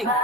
Alright,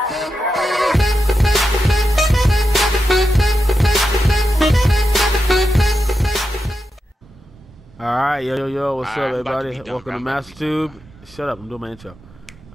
yo, yo, yo, what's All up, right, I'm to everybody? done, welcome bro. to I'm about to MasterTube. Shut up, I'm doing my intro.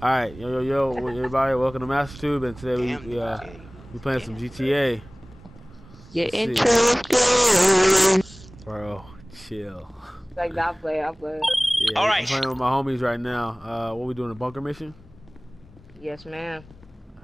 Alright, yo, yo, yo, everybody, welcome to MasterTube, and today we, Damn, we, uh, okay. we playing some GTA. Your Let's intro is good. Bro, chill. Like I play, I play. Yeah, All I'm playing with my homies right now. Uh, what we doing, a bunker mission? Yes, ma'am.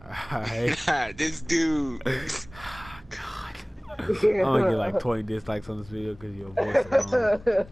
Alright. this dude. God. I'm gonna get like 20 dislikes on this video because your voice alone.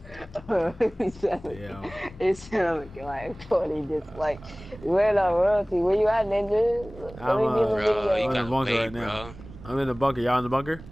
Yeah. It sounds like funny, just like, where the royalty? Where you at, ninja? I'm, get uh, Bro, video. in the bunker wait, right now. I'm in the bunker. Y'all in the bunker?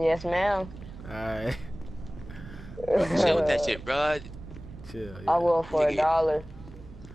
Yes, ma'am. Alright. Chill with that shit, bro. Chill. I will for a dollar.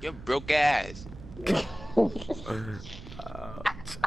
You're broke ass.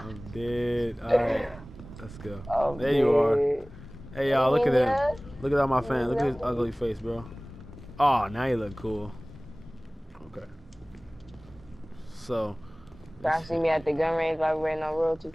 Uh, I'm dead. Alright. Let's go. Oh, There you are. Hey y'all, look at that. Look at all my fans. Look at his ugly face, bro. Oh, now you look cool. Okay. So, Y'all see me at the gun range like we're on royalty.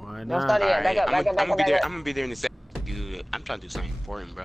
why Don't start it yet. Back up, I'm back gonna up, back I'm up, gonna be back there. up. I'm gonna be there in a second. Dude, I'm trying to do something important, bro.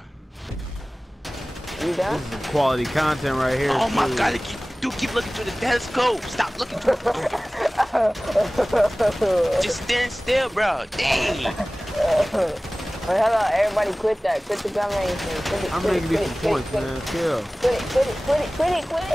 You done? This is quality content right here. Oh my too. god, keep, dude, keep looking through the telescope. Stop looking through. Just stand still, bro. Dang. Wait, hold on, everybody quit that. Quit the gun range thing. Quit it, I'm quit making it, these quit some quit points, quit it. man. Chill. Quit it, quit it, quit it, quit it, quit it.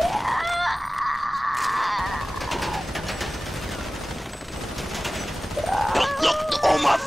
Don't look. Oh my.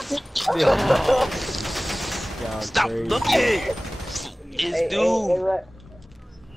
Y'all Stop crazy. looking. Hey, It's hey, hey, dude.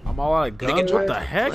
I'm all out of guns. What the heck?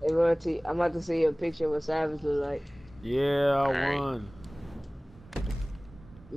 What? Hey, Royalty, I'm about to see a picture of what Savage look like. Yeah, I Alright. won.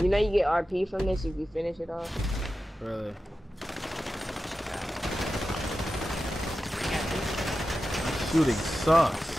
You know you get RP from this if you finish it off? Really. Shooting sucks.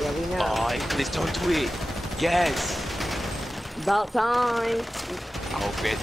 Yeah, we know. Oh, let's don't tweet. Yes. About time. Outfits.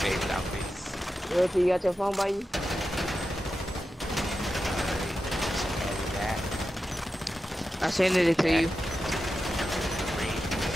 Saved outfits. Royalty, you got your phone by you? I sent it to you.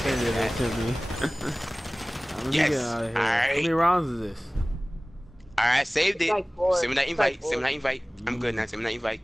Send it to me. Let Yes. get out of here. How Alright. many rounds is this? Alright, saved it. Like. Send me that invite. like Send me four. that invite. I'm good now. Send me that invite.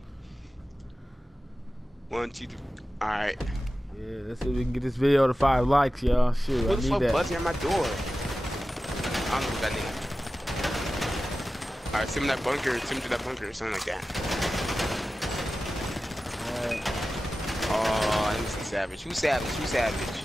One, two, three. Alright. Yeah, let's see if we can get this video to five likes, y'all. Shoot, Who I the need fuck that. buzzing at my door? I don't know who that nigga. Alright, send me that bunker. Send me to that bunker or something like that. Alright, Oh, let me see Savage. Who's Savage? Who's Savage?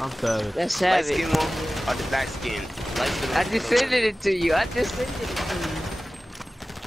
I'm savage. That's savage. Light Savage. skin one or the black skin? Light skin I just sent it to you. I just sent it to you.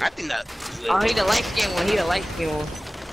I think that. Oh, he the light skin one. He the light skin one.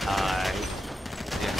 Alright. Yeah.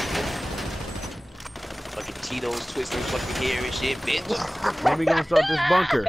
Fucking Tito's twisting fucking hair and shit, bitch. When we gonna start this bunker?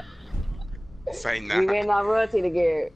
Say We nah. ran our royalty together.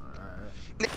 Alright.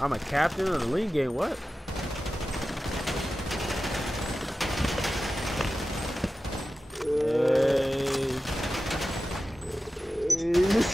I'm a captain of the league game. What?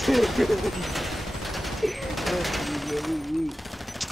I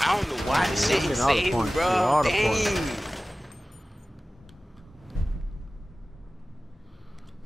don't know why this shit I'm getting saved, points, bro. dude, all the points. Dang.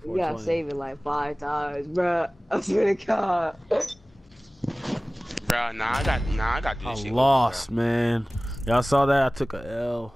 We gotta save it like five times, bro. I swear to God. Bro, nah, I got, nah, I got I this shit. lost, man. Y'all saw that? I took a L.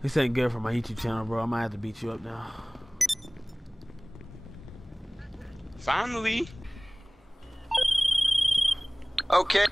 This ain't good for my YouTube channel, bro. I might have to beat you up now. Finally. Okay.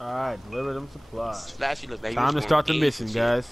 Alright, deliver them supplies. Flashy look like Time to start the mission, ape guys.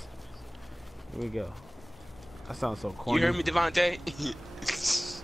Here we go. That sounds so shit. corny. You heard me, Devontae?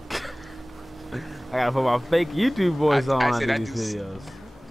I gotta put my fake YouTube voice I- on I in said I these do- videos.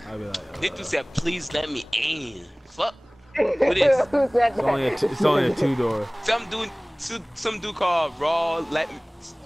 I'll be like, This uh, dude said, please let me in. Fuck. What is? It's only a two, it's only a two door. Some dude, some, some dude called Raw, let me,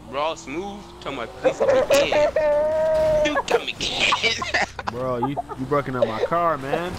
Raw Smooth. Talking about, please let me in. Dude, come again. Bro, you you broken up my car, man.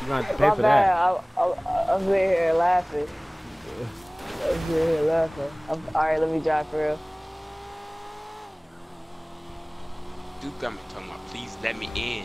You gonna have to pay My for bad. that. I, I, I'm sitting here laughing. I'm sitting here laughing. I'm, all right, let me drive for real. dude got me talking about, please let me in.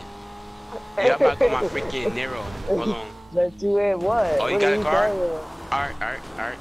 Yeah, I'm about to go my freaking Nero. Hold on. Let you in what? Oh, you what got are a car? saying? Alright, alright,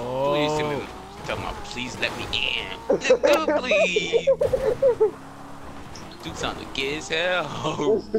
alright. Please tell me, Oh. tell me, please let me in. Dude, please. Dude sounded gay as hell.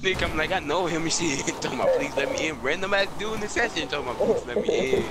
Nigga, I'm like, I know him and shit. Talking about, please let me in. Random ass dude in the session. Talking about, please let me in.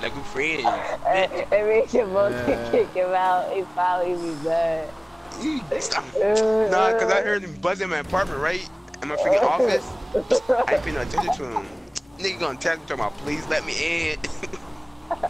Like we friends. It, it makes you both Yeah. kick him out. He probably be bad. Nah, cause I heard him buzzing in my apartment, right? In my freaking office. I ain't paying no attention to him. Nigga gonna text me talking about, please let me in.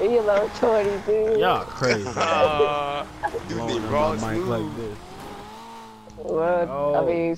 you know, 22. Y'all crazy. uh, dude Blowing need raw mic smooth. like this. Well, Oh. I mean,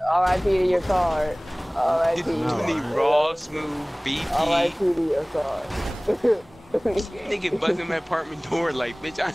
RIP to your card. RIP. Dude No. need raw smooth BP. RIP to your card. Nigga buzzing my apartment door like, bitch, I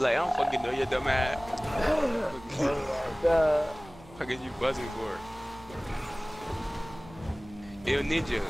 like I don't fucking know your dumb ass. uh, Fuck is you buzzing for? Yo, Ninja,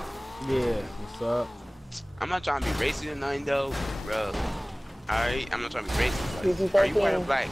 Yeah, what's up? I'm not trying to be racist or nothing though, bro. Alright, I'm not trying to be racist. PG-13. Are you white or black?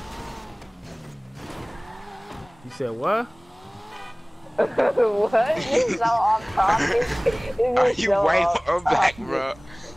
You said what? what? This is so off topic. Are you so white or black, bro?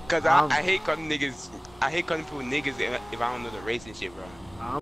Cause I, I'm- hate calling niggas, I hate calling people niggas if, if I don't know the race and shit, bro. I'm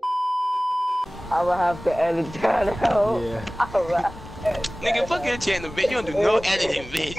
gonna have to edit that out. Yeah. Alright. Nigga, fuck your channel, bitch. You don't do no editing, bitch.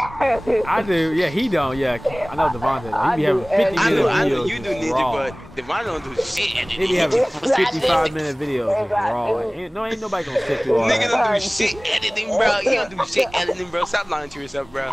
I do. Yeah, he don't. Yeah, I know Devontae. though. He be having do 50 everything. I know, I know you do just ninja, raw. but Devon don't do shit editing. He editing. be having 55 minute videos. Yes, Just I raw. Ain't, no, ain't nobody gonna sit through all Nigga don't do shit editing, bro. He don't do shit editing, bro. Stop lying to yourself, bro.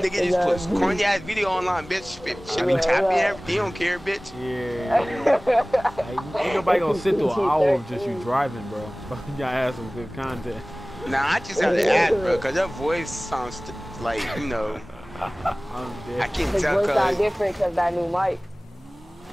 Nigga just put corny ass video online, bitch. Should be Yeah, tapping everything. You don't care, bitch. Yeah. yeah. Hey, ain't nobody gonna sit through an hour of just you driving, bro. you gotta have some good content. Nah, I just have to add, bro, cause your voice sounds like, you know, I'm I dead. can't His tell, voice sound different because that new mic.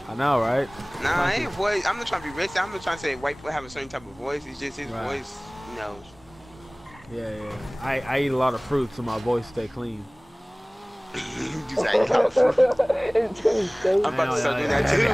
I know, right? nah, I ain't voice. I'm not trying to be racist. I'm not trying to say white people have a certain type of voice. It's just his Right. voice, you know. Yeah, yeah. I, I eat a lot of fruit so my voice stay clean. just like, how fruit. It's too. I'm about to I start doing that too.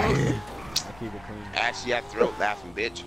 I keep it clean. Ashy at throat laughing, bitch.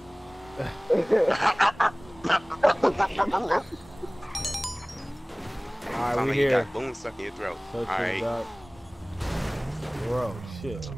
Alright, Sound we like you here. got bone stuck in your throat. So Alright. tuned. Bro, shit.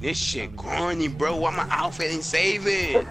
This shit corny, bro. Why my outfit ain't saving?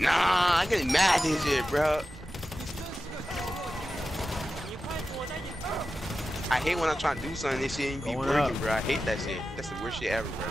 nah, I get mad at this shit, bro. I hate when I'm trying to do something this shit ain't be Going working, up. bro. I hate that shit. That's the worst shit ever, bro.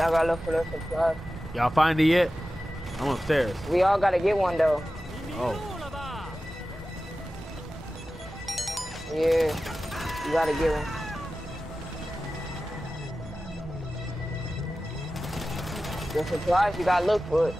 Y'all gotta look for the supplies. Y'all find it yet? I'm upstairs. We all gotta get one though. Oh. Yeah. You gotta get one. The supplies, you gotta look for it.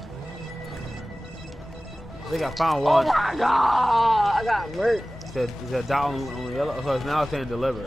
I think I found Oh one. my god! I got murked. It said, it said dot on, on the yellow. So it's now saying deliver.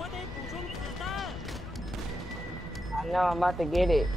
I know, I'm about to get it.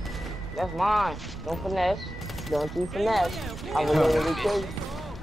That's mine. Don't finesse. Don't you finesse. I will literally kill you.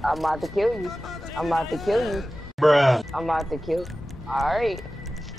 I'm about to kill you. I'm about to kill you. Bruh. I'm about to kill you. Alright.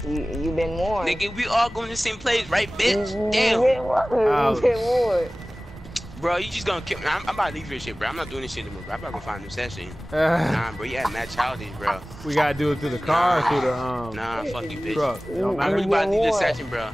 You, you been warned. Nigga, we all going to the same place, right, bitch? You Damn. been warned. Ouch. You been warned. Bro, you just gonna kill me. I'm, I'm about to leave this shit, bro. I'm not doing this shit anymore, bro. I'm about to go find a new session. Nah, bro, you had mad childish, bro. we gotta do it through the car or through the um Nah, fuck you, bitch. truck. It I'm really about to leave this session, bro.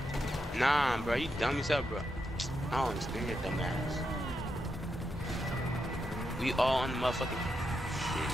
Nah, bro, you dumb yourself, bro. I don't understand your dumb ass. We all on the motherfucking shit.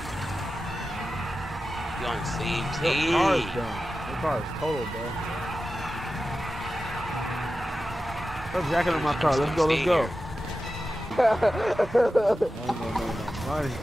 We on the same Your car is team. done. Your car is total, bro. Stop jacking on my car. Let's go. Let's go. I ain't gonna no money.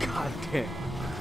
God damn.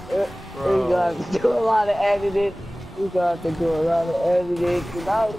We Bro. got to do a lot of editing. We got to do a lot of editing tonight.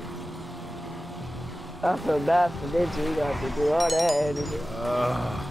I feel bad for Ninja. We got to do all that editing.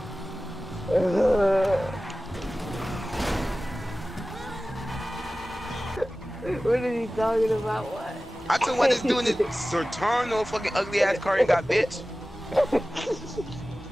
Uh, what is he talking about? What? I told what is doing this Sertano fucking ugly ass car you got, bitch.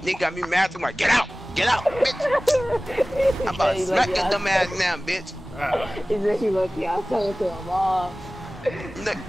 Nigga got me mad to my get out, get out, bitch. I'm about to smack your dumb ass now, bitch. He said he lucky I was talking to my mom.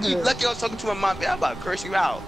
You lucky I was talking to my mom, bitch. I'm about to curse you out.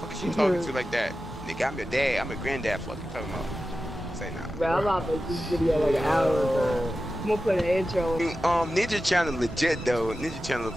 Fuck is she talking to like that? Nigga, I'm your dad. I'm your granddad. Fuck you talking about? Say nah. Bro, I'm about to make this video like an hour, bro. I'm gonna put an intro. Mm, Um, Ninja Channel legit though. Ninja Channel.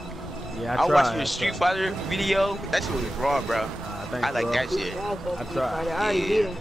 Yeah, I, I, tried. watched your Street. Fighter video. That shit was raw, bro. Uh, thanks, I like bro. that shit. I tried. I already Yeah. did it.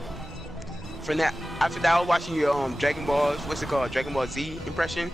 From that, after that, I was watching your um Dragon Balls. What's it called? Dragon Ball Z impression.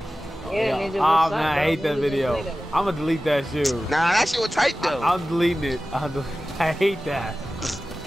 Yeah, Yeah. Ninja, Oh ah, man, I hate that video. I'm gonna delete that shoe. Nah, that shit was tight though. I, am deleting it. I'm del- I hate that.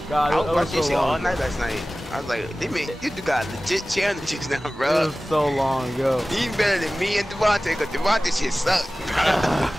God, I it, was watching so shit all night last night. I was like, they made you got legit challenges now, It bro. was so long ago. He better than me and Devontae, cause Devontae shit sucked.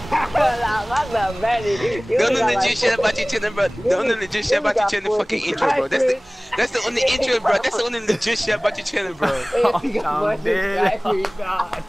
Nah, my bad, man. You Don't know got legit like- shit about your channel, bro. Don't know legit shit about your channel fucking intro, bro. That's the that's the only intro, bro. That's the only legit shit about your channel, bro. You got I'm more dead. subscribers, God.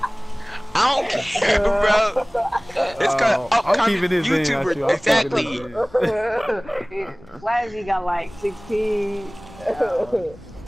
I don't care, bro. It's called Oh, I'm upcoming keeping this in, YouTuber. actually. I'm exactly. keeping this in. Flashy got like 16.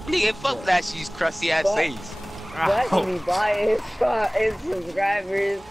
Nigga, fuck Flashy's crusty ass face. But Ow. he be buying his, uh, his subscribers.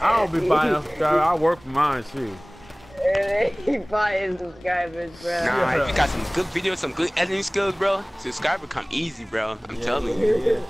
I don't be buying a subscriber. I work for mine, too. And he buying his subscribers, bro. Nah, if you got some good videos, some good editing skills, bro, subscriber come easy, bro. I'm Yeah, telling yeah, you. yeah.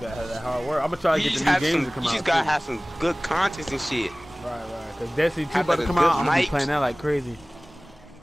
You gotta have that hard work. I'm gonna try to You get the new have games some, to come you out. just gotta too. have some good content and shit. Right, right. Cause Destiny 2 Have about to come good out. I'm gonna be playing that like crazy.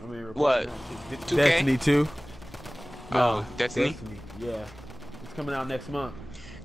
I mean, What? that shit. 2K? Destiny 2. Oh, Destiny? Yeah. It's coming out next month.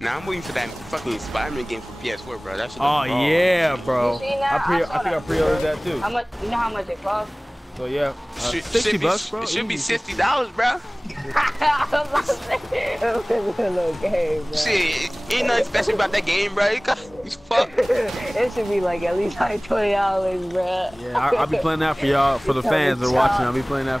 Now I'm waiting for that fucking Spider-Man game for PS4, bro. That should. Oh look raw. yeah, bro. You seen that? I, pre- I I, saw think I that. pre-ordered that too. How much? You know how much it costs? So yeah, uh, Should, sixty should bucks, be, bro. It should be Easy. sixty dollars, bro. I was about to say, it was a little game, bro. Shit, ain't nothing special about that game, bro. You got, you fuck. it should be like at least like twenty dollars, bro. Yeah, I, I'll be playing that for y'all, for the fans that are watching. I'll be playing that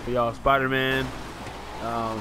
for y'all. Spider-Man, um,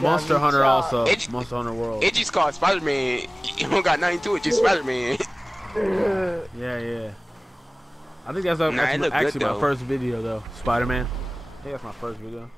Monster Hunter shot. also. It's- Monster Hunter World. It just called Spider-Man. You don't got nothing to it, just Spider-Man. Yeah, yeah. I think that's, Nah, that's my- look good, actually my though. first video though. Spider-Man. I think that's my first video.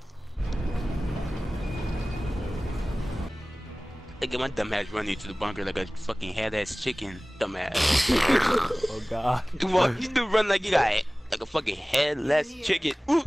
I at my dumbass running to the bunker like a fucking head-ass chicken, dumbass. Oh god. You walk, you do run like you got it. like a fucking headless chicken. Ooh.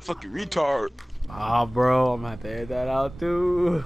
Fucking retard. Ah, bro, I'm gonna have to edit that out too.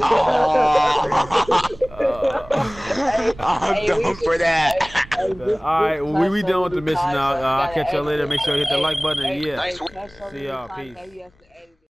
Oh, Uh, I'm Hey, we dumb for that. Hey, this- Alright, well, we, we done with the mission now. Uh, I'll catch y'all later. Make sure you hit the like button. and Yeah. Nice hey, one. cuss so See y'all. Peace.